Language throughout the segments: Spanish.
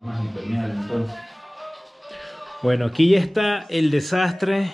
Más impermeable entonces. Bueno, aquí ya está el desastre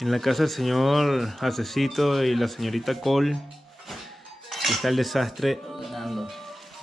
en la casa del señor Jacecito y la señorita Cole. Aquí está el desastre Ordenando.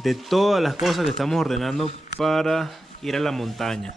de todas las cosas que estamos ordenando para ir a la montaña.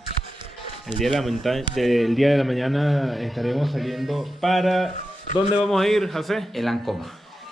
El día de la, monta- del día de la mañana estaremos saliendo para... ¿Dónde vamos a ir, José? El Ancoma.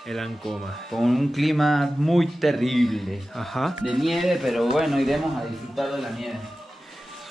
El Ancoma. Con un clima muy terrible. Ajá, De nieve, pero bueno, iremos a disfrutar de la nieve.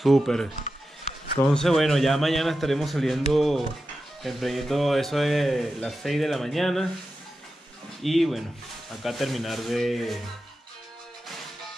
súper. Entonces, bueno, ya mañana estaremos saliendo tempranito, eso de las 6 de la mañana. Y bueno, acá terminar de,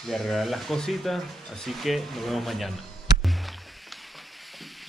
de arreglar las cositas. Así que nos vemos mañana.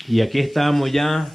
Y aquí estamos ya.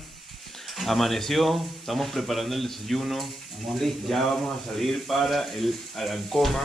Amaneció, estamos preparando el desayuno. Estamos listos. Ya vamos a salir para el Arancoma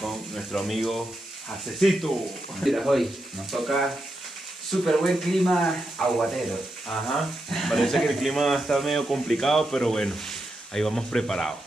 con nuestro amigo Jacecito. Mira, hoy nos toca súper buen clima aguatero. Ajá. Parece que el clima está medio complicado, pero bueno, ahí vamos preparados.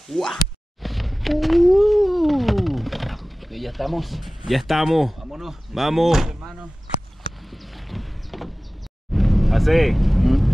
Y ya estamos. Ya estamos. Vámonos. Vamos. Hermano. Hace, Mm.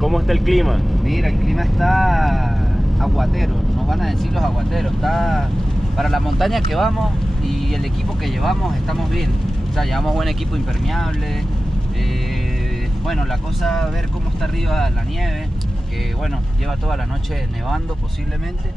¿Cómo está el clima? Mira, el clima está aguatero, nos van a decir los aguateros. Está para la montaña que vamos y el equipo que llevamos estamos bien. O sea, llevamos buen equipo impermeable. eh, bueno, la cosa ver cómo está arriba la nieve, que bueno, lleva toda la noche nevando posiblemente.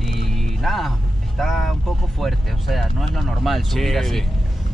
Y nada, está un poco fuerte, o sea, no es lo normal subir así. Chévere.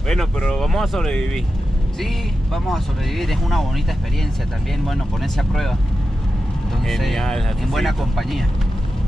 Bueno, pero vamos a sobrevivir. Sí, vamos a sobrevivir, es una bonita experiencia también, bueno, ponerse a prueba. Entonces, Genial, en buena compañía.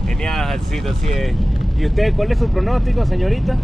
Genial, Jacecito, así es. ¿Y usted cuál es su pronóstico, señorita?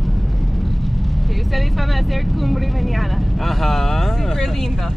Que ustedes van a hacer cumbre mañana. Ajá. Súper lindo.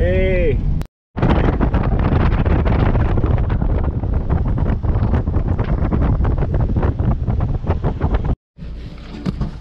Eh.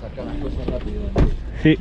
Saca las cosas rápido. Sí.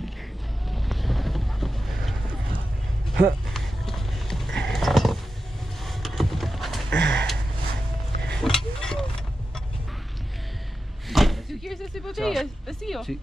¿Tú quieres ese botella vacío? Sí.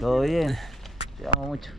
Todo bien. Te amo mucho.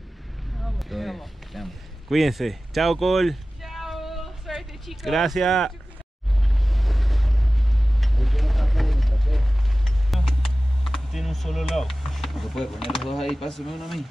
Vamos, Todo bien. vamos. Te amo. Cuídense. Chao, Cole. Chao, suerte chicos. Gracias. Tiene un solo lado. ¿Lo puedes poner los dos ahí? Pásame uno a mí.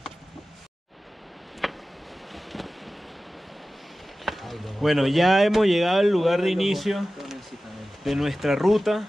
Los. Bueno, ya hemos llegado al lugar de los inicio de nuestra ruta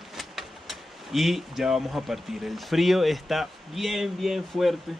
y ya vamos a partir. El frío está bien, bien fuerte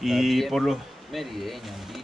y por lo, merideño, andino,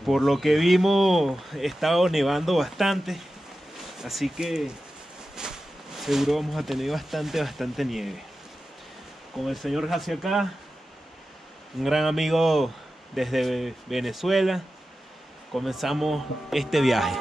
por lo que vimos ha estado nevando bastante, así que seguro vamos a tener bastante, bastante nieve. Con el señor hacia acá, un gran amigo desde Venezuela, comenzamos este viaje.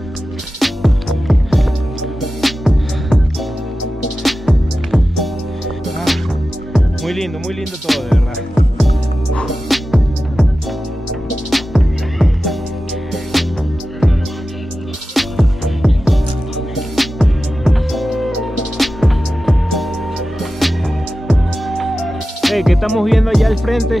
¿Qué estamos viendo allá al frente?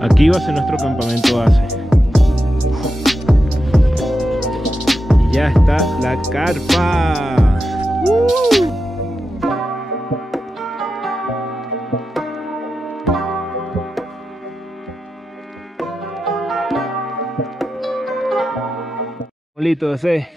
Aquí va a ser nuestro campamento base. Y ya está la carpa. Listo, ese.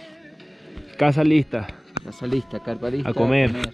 Casa lista. Casa lista, carpa lista. A comer. Ajá.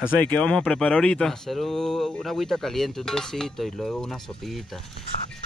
Así ¿qué vamos a preparar ahorita? Hacer u- una agüita caliente, un tecito y luego una sopita.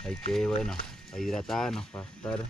Hay que, bueno, para hidratarnos, para estar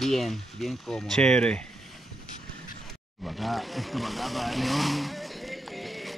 bien, bien cómodo. Chévere. Acá, esto para acá, para darle orden.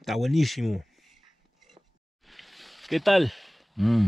Está buenísimo. ¿Qué tal? Mmm,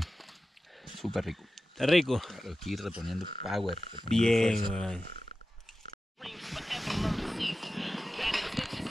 súper rico. ¿Está rico? Claro, aquí reponiendo power. reponiendo Bien.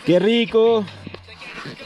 Qué rico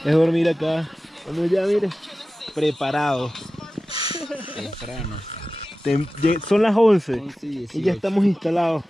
es dormir acá. Cuando ya mire, preparado. Temprano. Tem- Son las 11 11 y ya 18. estamos instalados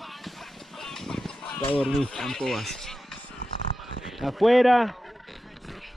para dormir. Campo base. Afuera,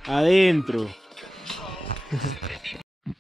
adentro.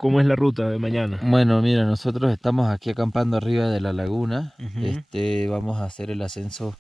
¿Cómo es la ruta de mañana? Bueno, mira, nosotros estamos aquí acampando arriba de la laguna. Este, vamos a hacer el ascenso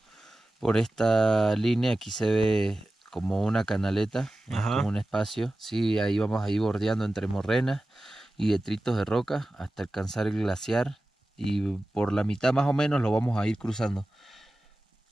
por esta línea. Aquí se ve como una canaleta, Ajá. como un espacio. Sí, ahí vamos a ir bordeando entre morrenas y detritos de roca hasta alcanzar el glaciar y por la mitad más o menos lo vamos a ir cruzando.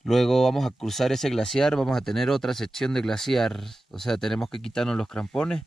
Luego vamos a cruzar ese glaciar, vamos a tener otra sección de glaciar, o sea, tenemos que quitarnos los crampones,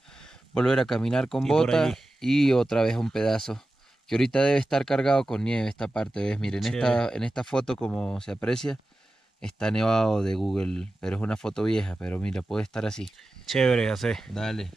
volver a caminar con Y bota y otra vez un pedazo. Que ahorita debe estar cargado con nieve esta parte, ¿ves? Miren, esta, en esta foto como se aprecia, está nevado de Google, pero es una foto vieja, pero mira, puede estar así. Chévere, hace. Dale.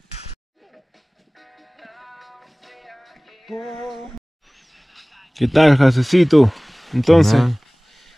¿Qué tal, Jasecito? Entonces, Ajá.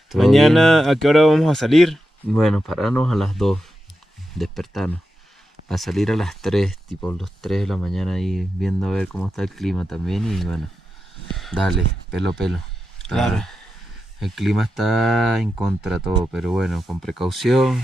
¿Todo mañana, ¿a qué hora vamos a salir? Bueno, pararnos a las 2, despertarnos. A salir a las 3, tipo los 3 de la mañana ahí viendo a ver cómo está el clima también y bueno, dale, pelo pelo. Está- Claro. El clima está en contra todo, pero bueno, con precaución,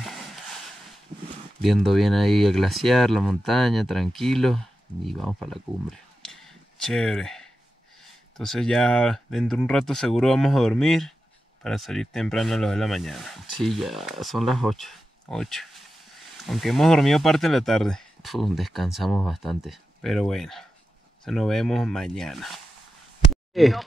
viendo bien ahí el glaciar, la montaña, tranquilo y vamos para la cumbre. Chévere. Entonces ya dentro de un rato seguro vamos a dormir para salir temprano a las de la mañana. Sí, ya son las 8. 8. Aunque hemos dormido parte de la tarde. descansamos bastante. Pero bueno, se nos vemos mañana.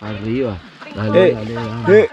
Arriba. Dale, Eh, dale, vamos. Eh,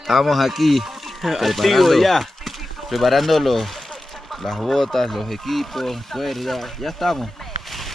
Estamos aquí preparando, ya. preparando los, las botas, los equipos, cuerdas, ya estamos.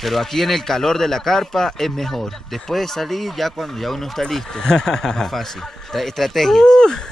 Pero aquí en el calor de la carpa es mejor. Después de salir, ya cuando ya uno está listo, más fácil. Tra- Estrategias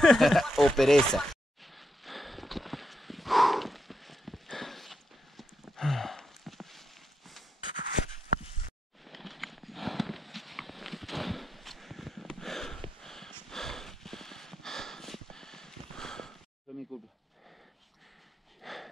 o pereza.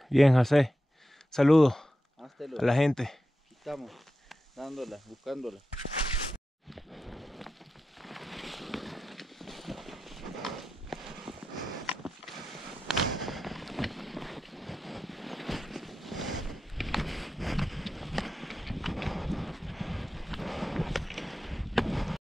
Bien, José. Saludos a la gente. Aquí estamos, dándola, buscándola.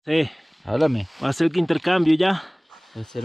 Sí, Háblame. va a ser que intercambio ya.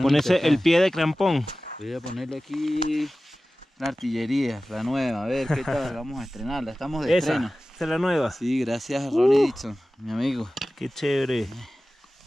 Ponerse el pie de crampón. Voy a ponerle aquí la artillería, la nueva, a ver qué tal, vamos a estrenarla, estamos de Esa, estreno. esa es la nueva. Sí, gracias a Ronnie Dixon, mi amigo. Qué chévere.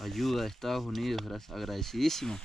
Ayuda de Estados Unidos, gracias, agradecidísimo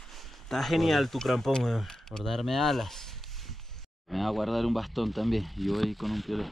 Está genial tu crampón, weón. por darme alas. Me va a guardar un bastón también y yo voy con un piolín,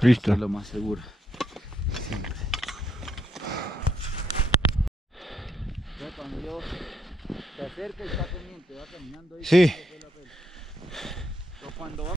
Listo. es lo más seguro. Siempre. Ya cuando yo te acerco y está pendiente, va caminando ahí. Sí. Pero cuando va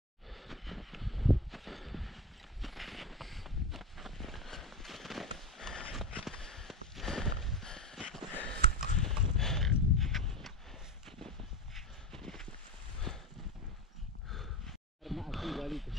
Así, igualito.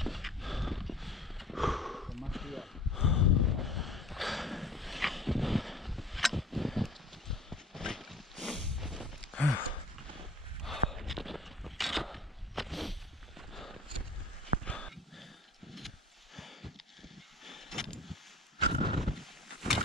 Con más cuidado.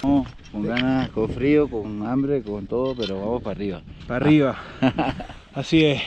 No, con ganas, con frío, con hambre, con todo, pero vamos para arriba. Para arriba. Así es.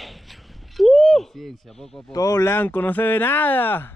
Ciencia, poco a poco. Todo blanco, no se ve nada.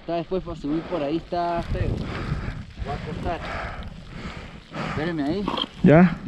Está después para subir por ahí, está feo. Va a costar. Espérenme ahí. ¿Ya?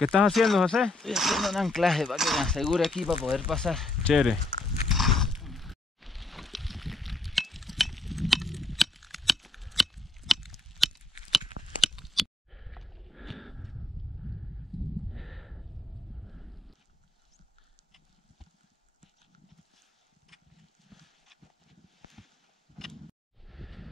¿Qué estás haciendo, José? Estoy haciendo un anclaje para que me asegure aquí para poder pasar. Chévere.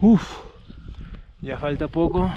Uf, ya falta poco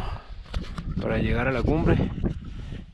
para llegar a la cumbre.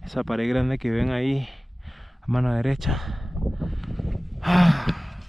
Esa pared grande que ven ahí a mano derecha. Ah,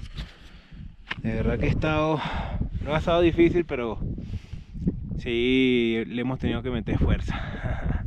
De verdad que he estado, no ha estado difícil, pero sí le hemos tenido que meter fuerza.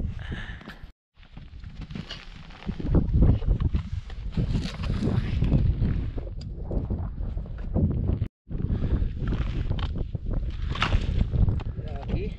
Aquí.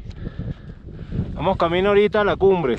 Vamos camino ahorita a la cumbre.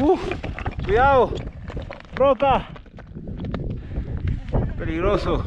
Uf, cuidado, roca. Peligroso.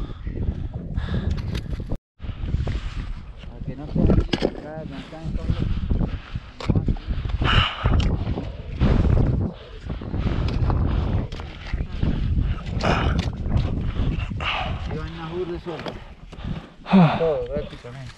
Todo prácticamente.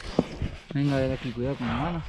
Venga, a ver aquí, cuidado con la mano.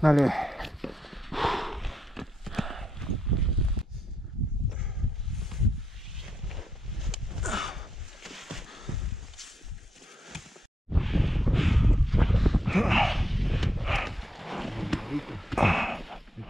Dale.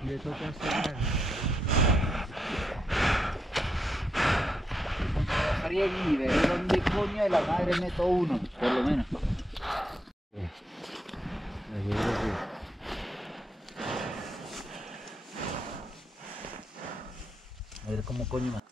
Le toca y ver dónde coño de la madre meto uno, por lo menos. A ver cómo coño me...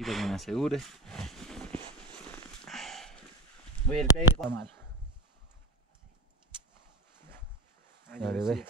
Para que me asegure. Voy el pegue con mal. Dale, ve.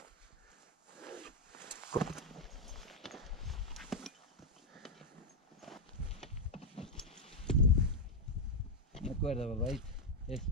Me acuerdo, papadito. Eso.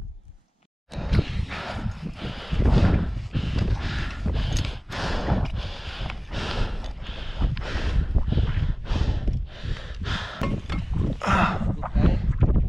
Busca, eh.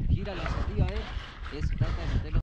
Gíralo hacia arriba, eh. Eso, trata de meterlo.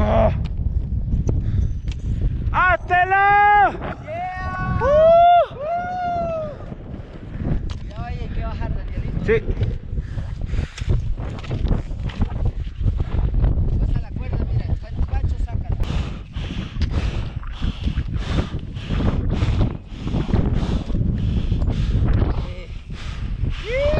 ¡Ah! ¡Hátelo! Cuidado ahí, hay que bajar, Danielito. Sí. Pasa la cuerda, mira, el Pancho, Pancho, sácala. Eh. Sí, ¡Uh! sí, sí, se ¡Buena! ¡Uh! ¡Hombre!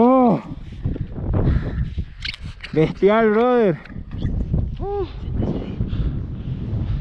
¡Oh! Bestial, brother. Uh.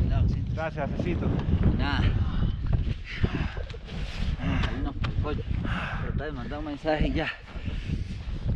Cuidado, sí. Gracias, Cecito. Nada. Hay unos coño. Trata de mandar un mensaje ya.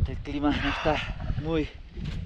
El clima no está muy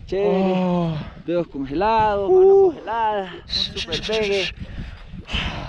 chévere. Oh. Dedos congelados, manos congeladas, un super pegue.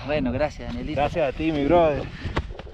Bueno, gracias, Danielito. Gracias a ti, mi brother.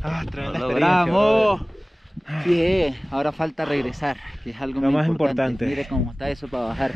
Ah, tremenda Lo logramos. Sí, eh, ahora falta regresar, que es algo Lo muy más importante. Mire cómo está eso para bajar.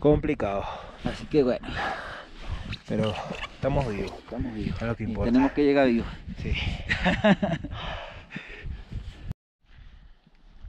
Complicado. Así que bueno, Pero estamos vivos. estamos vivos. Es lo que Y importa. tenemos que llegar vivos. Sí.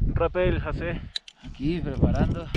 Un rappel, José. Aquí preparando.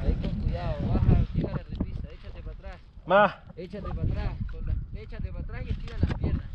Ahí con cuidado, baja, tira la repisa, échate para atrás, Más. échate para atrás, con la- échate para atrás y estira las piernas.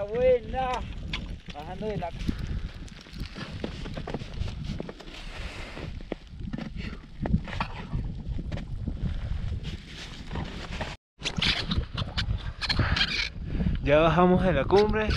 Buena. Bajando de la Ya bajamos de la cumbre.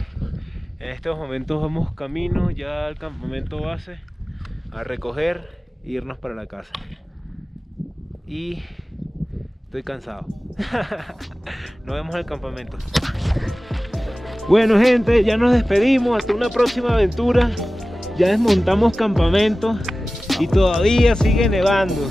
En estos momentos vamos camino ya al campamento base a recoger e irnos para la casa. Y estoy cansado. Nos vemos en el campamento. Bueno gente, ya nos despedimos. Hasta una próxima aventura. Ya desmontamos campamento y todavía sigue nevando.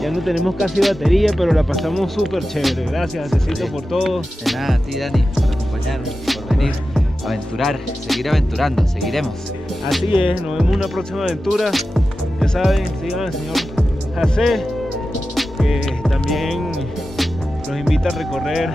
Ya no tenemos casi batería, pero la pasamos súper chévere. Gracias, necesito Sí. por todo. De nada, a ti Dani, por acompañarme, por venir, aventurar, seguir aventurando, seguiremos. Así es, nos vemos en una próxima aventura. Ya saben, sigan al señor Jacé, que también nos invita a recorrer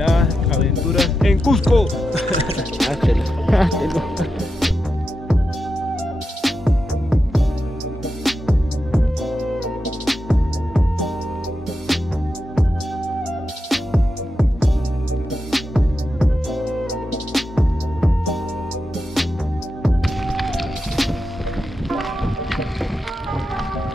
las aventuras en Cusco.